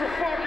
make some fucking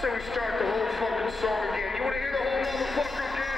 say we start the whole fucking song again. You wanna hear the whole motherfucker again?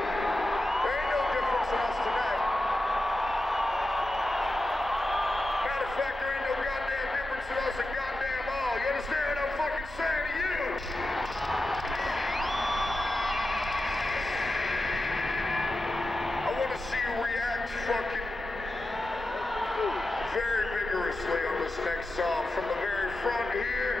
seriously on this next song. From the very front here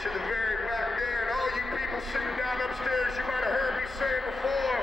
to the very back there. And all you people sitting down upstairs, you might have heard me say it before.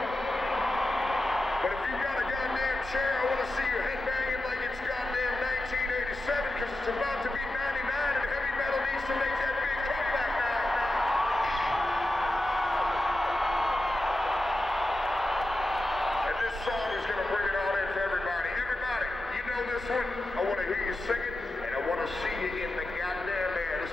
But if you got a goddamn chair, I want to see you headbanging like it's goddamn 1987 because it's about to be 99 and heavy metal needs to make that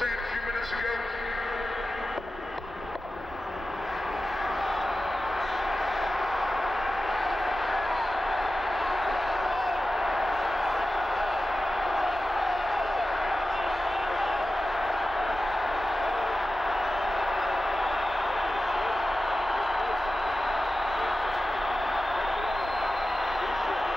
saying a few minutes ago?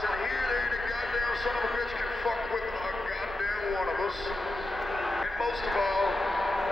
and here ain't a goddamn son of a bitch can fuck with a goddamn one of us. And most of all,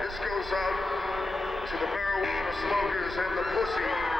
this goes out to the marijuana smokers and the pussy.